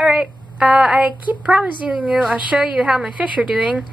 Alright, uh, I keep promising you I'll show you how my fish are doing,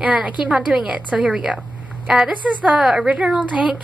and I keep not doing it, so here we go. Uh, this is the original tank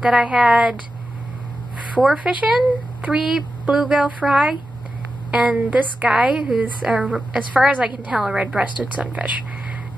that I had four fish in, three bluegill fry, and this guy who's, uh, as far as I can tell, a red-breasted sunfish.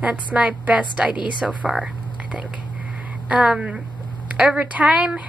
That's my best ID so far, I think. Um, over time,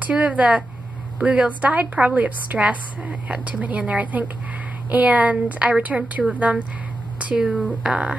two of the bluegills died, probably of stress. I had too many in there, I think and I returned two of them to uh,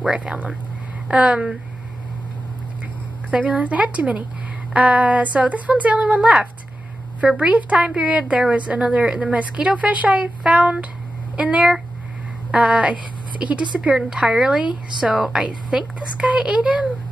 where I found them. Um, because I realized I had too many. Uh, so this one's the only one left. For a brief time period, there was another, the mosquito fish I found in there. Uh, he disappeared entirely, so I think this guy ate him.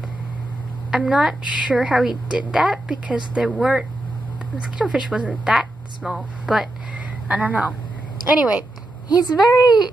I'm not sure how he did that because there weren't, the mosquito fish wasn't that small, but I don't know. Anyway, he's very.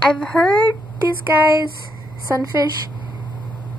I've heard these guys, sunfish,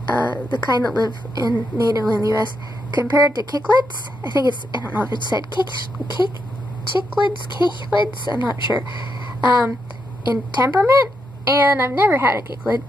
uh, the kind that live in natively in the U.S., compared to cichlids. I think it's. I don't know if it said kick, kick, cichlids, cichlids. I'm not sure. Um, in temperament, and I've never had a cichlid,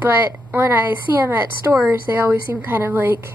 but when I see them at stores, they always seem kind of like,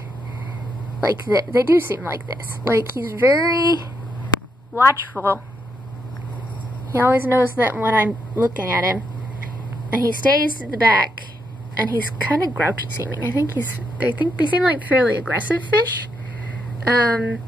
like th they do seem like this. Like he's very watchful he always knows that when I'm looking at him. And he stays to the back. And he's kind of grouchy seeming. I think he's, I think they seem like fairly aggressive fish. Um,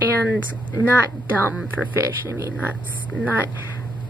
and not dumb for fish. I mean, that's not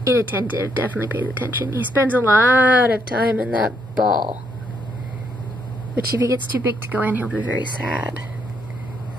inattentive. Definitely pays attention. He spends a lot of time in that ball. Which if he gets too big to go in, he'll be very sad.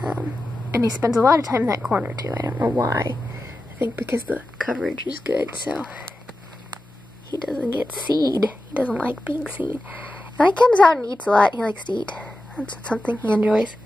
Um, and he spends a lot of time in that corner too. I don't know why. I think because the coverage is good, so he doesn't get seed. He doesn't like being seed. And he comes out and eats a lot. He likes to eat. That's something he enjoys.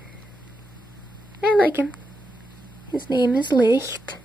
I like him. His name is Licht,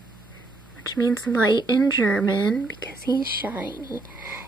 which means light in German because he's shiny.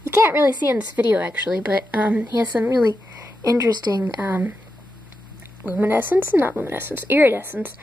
You can't really see in this video actually, but um, he has some really interesting um, luminescence, not luminescence, iridescence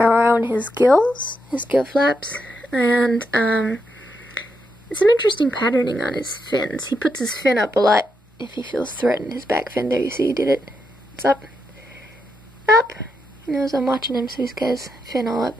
around his gills, his gill flaps, and um, an interesting patterning on his fins. He puts his fin up a lot if he feels threatened. His back fin there, you see he did it. It's up. Up! He knows I'm watching him, so he's got his fin all up.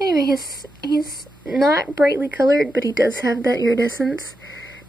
Anyway, he's, he's not brightly colored, but he does have that iridescence.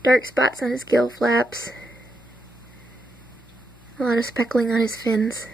Dark spots on his gill flaps. A lot of speckling on his fins.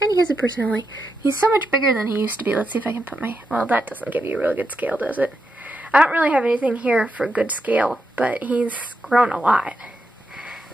And he has a personality. He's so much bigger than he used to be. Let's see if I can put my... Well, that doesn't give you a real good scale, does it? I don't really have anything here for good scale, but he's grown a lot.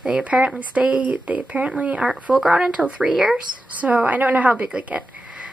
They apparently stay... They apparently aren't full grown until three years, so I don't know how big they get.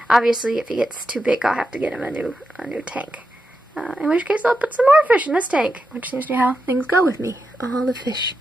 Obviously, if he gets too big, I'll have to get him a new, a new tank. Uh, in which case, I'll put some more fish in this tank, which seems to be how things go with me. All the fish.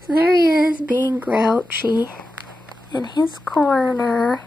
So there he is, being grouchy in his corner.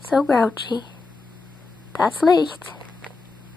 So grouchy. That's Licht.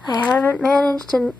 I haven't managed to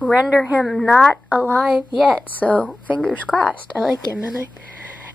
render him not alive yet, so fingers crossed. I like him, and I,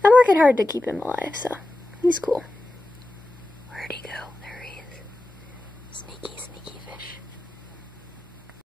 I'm working hard to keep him alive, so he's cool. Where'd he go? There he is. Sneaky,